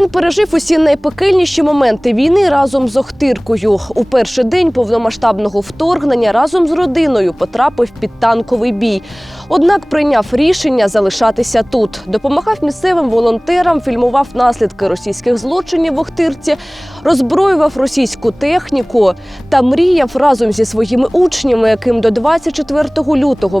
Він пережив усі найпекельніші моменти війни разом з Охтиркою. У перший день повномасштабного вторгнення разом з родиною потрапив під танковий бій. Однак прийняв рішення залишатися тут. Допомагав місцевим волонтерам, фільмував наслідки російських злочинів в Охтирці, роззброював російську техніку та мріяв разом зі своїми учнями, яким до 24 лютого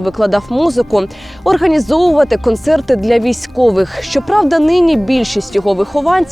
викладав музику, організовувати концерти для військових. Щоправда, нині більшість його вихованців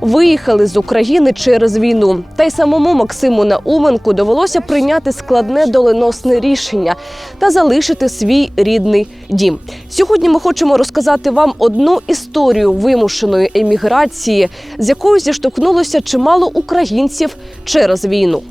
виїхали з України через війну. Та й самому Максиму Науменку довелося прийняти складне доленосне рішення та залишити свій рідний дім. Сьогодні ми хочемо розказати вам одну історію вимушеної еміграції, з якою зіштовхнулося чимало українців через війну.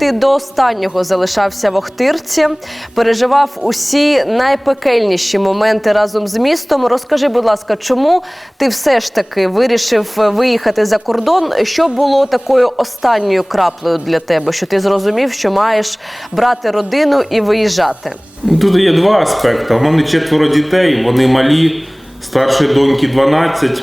Ти до останнього залишався в Охтирці, переживав усі найпекельніші моменти разом з містом. Розкажи, будь ласка, чому ти все ж таки вирішив виїхати за кордон? Що було такою останньою краплею для тебе? Що ти зрозумів, що маєш брати родину і виїжджати? Тут є два аспекти. У мене четверо дітей, вони малі. Старшій доньки 12,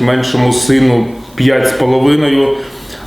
меншому сину 5,5.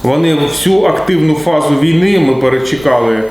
Вони всю активну фазу війни ми перечекали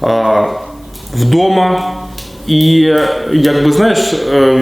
а, вдома. І е, якби знаєш, е,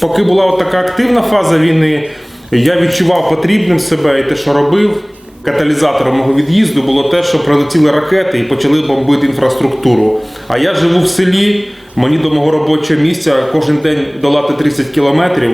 поки була от така активна фаза війни, я відчував потрібним себе і те, що робив. Каталізатором мого від'їзду було те, що прилетіли ракети і почали бомбити інфраструктуру. А я живу в селі, мені до мого робочого місця кожен день долати 30 кілометрів.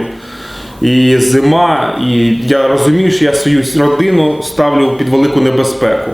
І зима, і я розумію, що я свою родину ставлю під велику небезпеку.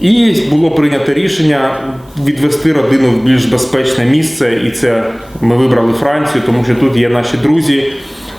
І було прийнято рішення відвести родину в більш безпечне місце, і це ми вибрали Францію, тому що тут є наші друзі,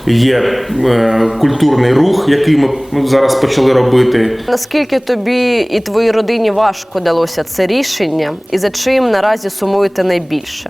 є е, культурний рух, який ми зараз почали робити. Наскільки тобі і твоїй родині важко далося це рішення, і за чим наразі сумуєте найбільше?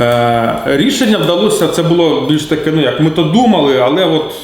Е, рішення вдалося, це було більш таке, ну як ми то думали, але от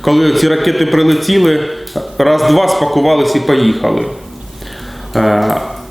коли ці ракети прилетіли, раз-два спакувались і поїхали. Е,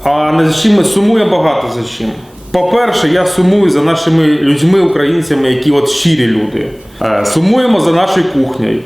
а не за чим ми сумуємо багато за чим. По-перше, я сумую за нашими людьми, українцями, які от щирі люди. Е, Сумуємо за нашою кухнею.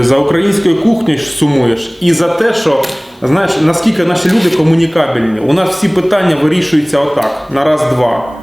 За українською кухнею сумуєш. І за те, що знаєш, наскільки наші люди комунікабельні. У нас всі питання вирішуються отак, на раз-два.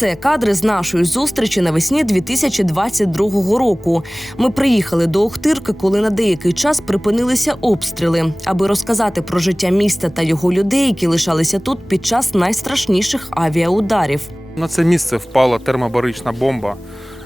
Це кадри з нашої зустрічі навесні 2022 року. Ми приїхали до Охтирки, коли на деякий час припинилися обстріли, аби розказати про життя міста та його людей, які лишалися тут під час найстрашніших авіаударів. На це місце впала термобарична бомба.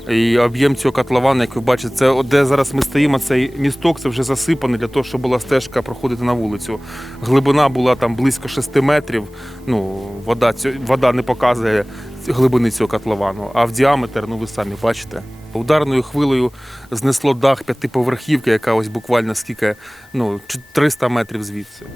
І об'єм цього котлована, як ви бачите, це де зараз ми стоїмо, цей місток, це вже засипаний для того, щоб була стежка проходити на вулицю. Глибина була там близько 6 метрів. Ну, вода, вода не показує глибини цього котловану, а в діаметр, ну ви самі бачите. Ударною хвилею знесло дах п'ятиповерхівки, яка ось буквально скільки, ну, 300 метрів звідси.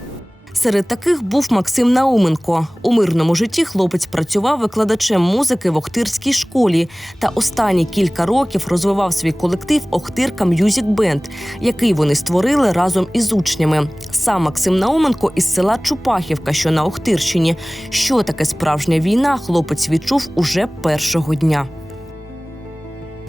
Серед таких був Максим Науменко. У мирному житті хлопець працював викладачем музики в Охтирській школі та останні кілька років розвивав свій колектив Охтирка М'юзік Бенд, який вони створили разом із учнями. Сам Максим Науменко із села Чупахівка, що на Охтирщині. Що таке справжня війна, хлопець відчув уже першого дня.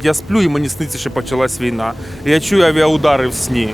Я сплю і мені сниться, що почалась війна. Я чую авіаудари в сні,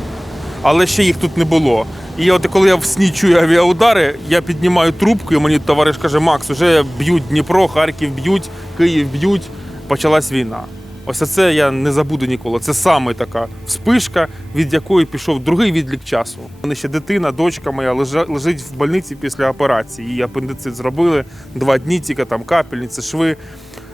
але ще їх тут не було. І от коли я в сні чую авіаудари, я піднімаю трубку, і мені товариш каже: Макс, уже б'ють Дніпро, Харків б'ють, Київ б'ють. Почалась війна. Ось це я не забуду ніколи. Це саме така вспишка, від якої пішов другий відлік часу. Мене ще дитина, дочка моя лежить в больниці після операції. Її апендицит зробили два дні, тільки там капельниці, шви.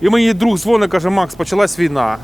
І мені друг дзвонить, каже, Макс, почалась війна.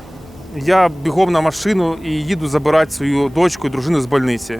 Я бігом на машину і їду забирати свою дочку і дружину з больниці.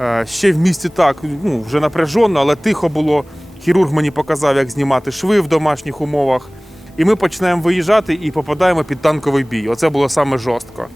Е, Ще в місті так, ну, вже напряжено, але тихо було. Хірург мені показав, як знімати шви в домашніх умовах. І ми починаємо виїжджати і попадаємо під танковий бій. Оце було саме жорстко.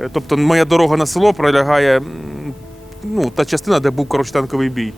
Е, Тобто моя дорога на село пролягає ну, та частина, де був коротше, танковий бій.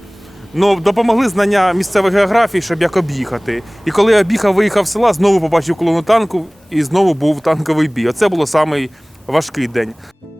Ну, допомогли знання місцевої географії, щоб як об'їхати. І коли я об'їхав, виїхав з села, знову побачив колону танку і знову був танковий бій. Оце було самий важкий день.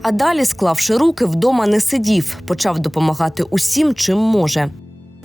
А далі, склавши руки, вдома не сидів, почав допомагати усім, чим може.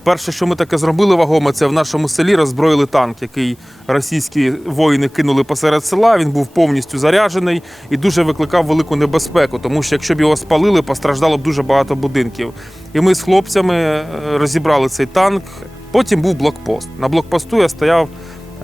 Перше, що ми таке зробили вагоме, це в нашому селі роззброїли танк, який російські воїни кинули посеред села. Він був повністю заряджений і дуже викликав велику небезпеку, тому що якщо б його спалили, постраждало б дуже багато будинків. І ми з хлопцями е, розібрали цей танк. Потім був блокпост. На блокпосту я стояв.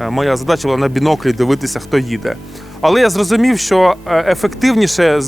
е, Моя задача була на біноклі дивитися, хто їде. Але я зрозумів, що е, ефективніше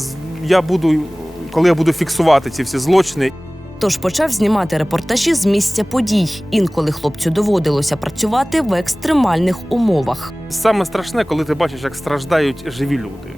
я буду, коли я буду фіксувати ці всі злочини. Тож почав знімати репортажі з місця подій. Інколи хлопцю доводилося працювати в екстремальних умовах. Саме страшне, коли ти бачиш, як страждають живі люди.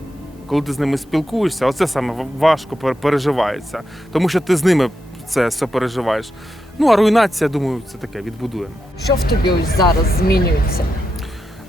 Коли ти з ними спілкуєшся, оце саме важко переживається, тому що ти з ними це все переживаєш. Ну а руйнація, думаю, це таке відбудуємо. Що в тобі ось зараз змінюється?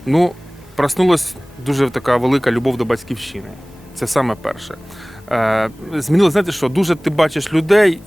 Ну, проснулась дуже така велика любов до батьківщини. Це саме перше. Е, змінилося, знаєте що, дуже ти бачиш людей,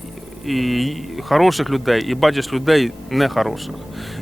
і хороших людей, і бачиш людей нехороших.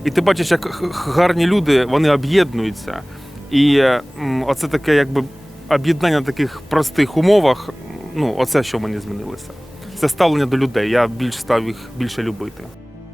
І ти бачиш, як гарні люди вони об'єднуються. І оце таке, якби об'єднання на таких простих умовах. Ну, оце що мені змінилося. Це ставлення до людей. Я більш став їх більше любити.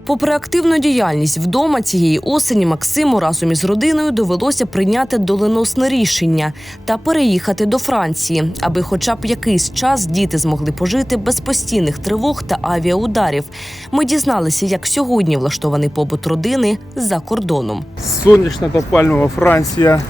Попри активну діяльність вдома цієї осені Максиму разом із родиною довелося прийняти доленосне рішення та переїхати до Франції, аби хоча б якийсь час діти змогли пожити без постійних тривог та авіаударів. Ми дізналися, як сьогодні влаштований побут родини за кордоном. Сонячна та пальмова Франція.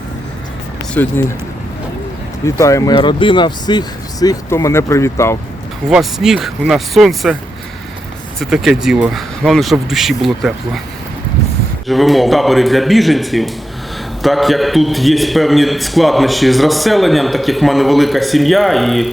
Сьогодні вітає моя родина, всіх, всіх, хто мене привітав. У вас сніг, у нас сонце. Це таке діло. Головне, щоб в душі було тепло. Живемо в таборі для біженців. Так як тут є певні складнощі з розселенням, так як в мене велика сім'я і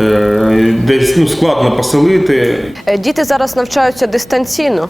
е, десь ну, складно поселити. Діти зараз навчаються дистанційно.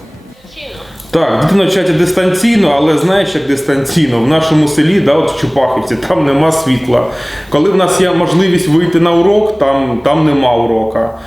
Так, діти навчаються дистанційно, але знаєш, як дистанційно. В нашому селі, да, от в Чупахівці, там нема світла. Коли в нас є можливість вийти на урок, там, там нема урока.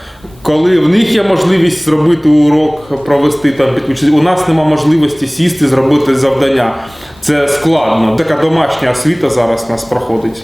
Коли в них є можливість зробити урок, провести там підключити, у нас нема можливості сісти, зробити завдання. Це складно. Така домашня освіта зараз нас проходить.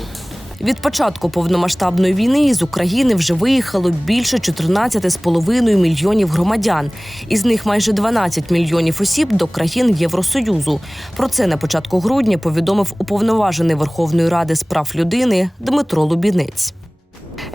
Від початку повномасштабної війни із України вже виїхало більше 14,5 мільйонів громадян. Із них майже 12 мільйонів осіб до країн Євросоюзу. Про це на початку грудня повідомив уповноважений Верховної Ради з прав людини Дмитро Лубінець.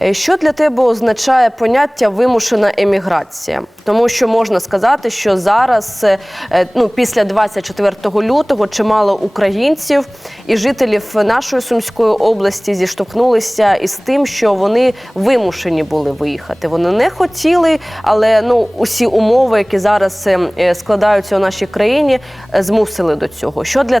Е, Що для тебе означає поняття вимушена еміграція? Тому що можна сказати, що зараз, е, е, ну після 24 лютого, чимало українців і жителів нашої Сумської області зіштовхнулися із тим, що вони вимушені були виїхати. Вони не хотіли, але ну усі умови, які зараз складаються у нашій країні, змусили до цього. Що для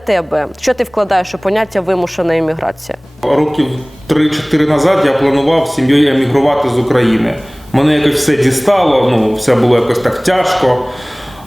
тебе? Що ти вкладаєш у поняття вимушена еміграція? Років 3-4 назад я планував з сім'єю емігрувати з України. Мене якось все дістало, ну, все було якось так тяжко.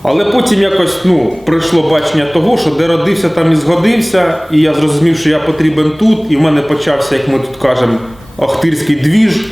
Але потім якось ну, прийшло бачення того, що де родився, там і згодився, і я зрозумів, що я потрібен тут, і в мене почався, як ми тут кажемо, ахтирський двіж.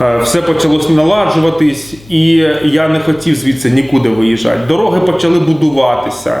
Е, Все почалось наладжуватись, і я не хотів звідси нікуди виїжджати. Дороги почали будуватися,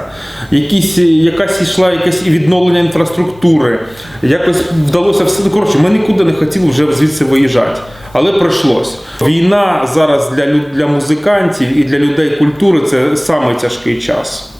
якісь, якась йшла якесь відновлення інфраструктури. Якось вдалося все. Ну, Коротше, ми нікуди не хотіли вже звідси виїжджати. Але прийшлось. Війна зараз для, для музикантів і для людей культури це саме тяжкий час.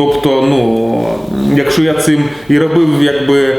Тобто, ну, якщо я цим і робив якби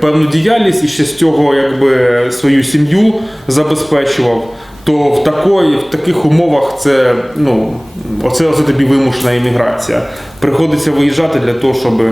певну діяльність і ще з цього якби свою сім'ю забезпечував, то в такої, в таких умовах це ну, оце, оце тобі вимушена імміграція. Приходиться виїжджати для того, щоб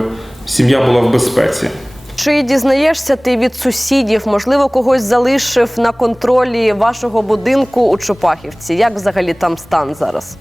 сім'я була в безпеці. Чи дізнаєшся ти від сусідів, можливо, когось залишив на контролі вашого будинку у Чупахівці? Як взагалі там стан зараз?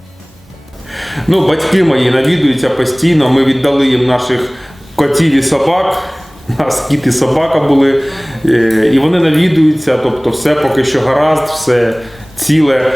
Ну, батьки мої навідуються постійно. Ми віддали їм наших котів і собак. У нас кіт і собака були. Е, І вони навідуються, тобто все поки що гаразд, все ціле.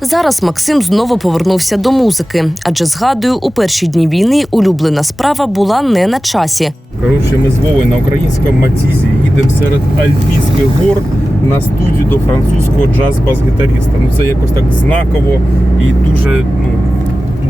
Зараз Максим знову повернувся до музики, адже згадую, у перші дні війни улюблена справа була не на часі. Коротше, ми з Вовою на українському матізі їдемо серед Альпійських гор на студію до французького джаз-бас-гітаріста. Ну це якось так знаково і дуже, ну,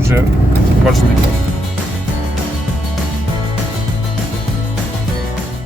дуже важливо.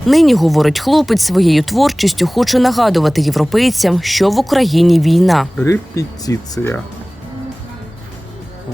Нині, говорить хлопець, своєю творчістю хоче нагадувати європейцям, що в Україні війна. Репетиція.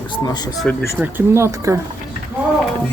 Ось наша сьогоднішня кімнатка,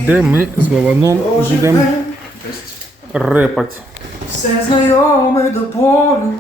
де ми з Вованом будемо репати. Все знайоме до болю.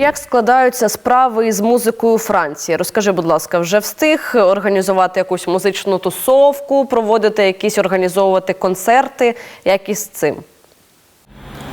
Як складаються справи із музикою Франції? Розкажи, будь ласка, вже встиг організувати якусь музичну тусовку, проводити якісь організовувати концерти? Як із цим?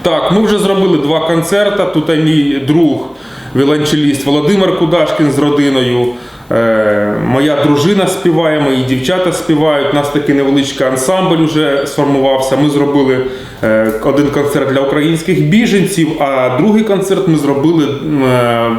Так, ми вже зробили два концерти. Тут мій друг, віолончеліст Володимир Кудашкін з родиною. Е, моя дружина співає, мої дівчата співають. У нас такий невеличкий ансамбль вже сформувався. Ми зробили е, один концерт для українських біженців, а другий концерт ми зробили, е,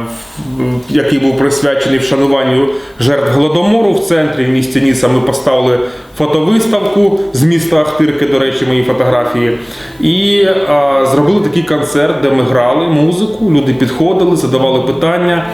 який був присвячений вшануванню жертв голодомору в центрі в місті Ніса. Ми поставили фотовиставку з міста Ахтирки, до речі, мої фотографії. І зробили такий концерт, де ми грали музику. Люди підходили, задавали питання.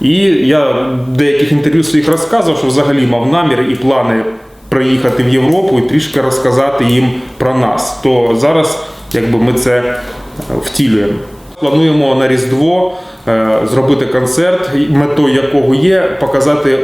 І я в деяких інтерв'ю своїх розказував, що взагалі мав намір і плани приїхати в Європу і трішки розказати їм про нас. То зараз якби ми це е, втілюємо. Плануємо на Різдво е, зробити концерт, метою якого є показати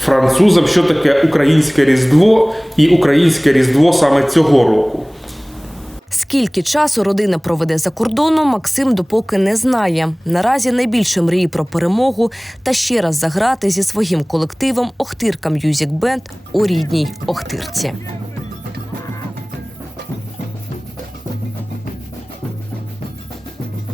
французам, що таке українське Різдво і українське Різдво саме цього року. Скільки часу родина проведе за кордоном, Максим допоки не знає. Наразі найбільше мрії про перемогу та ще раз заграти зі своїм колективом Охтирка М'юзік Бенд у рідній Охтирці.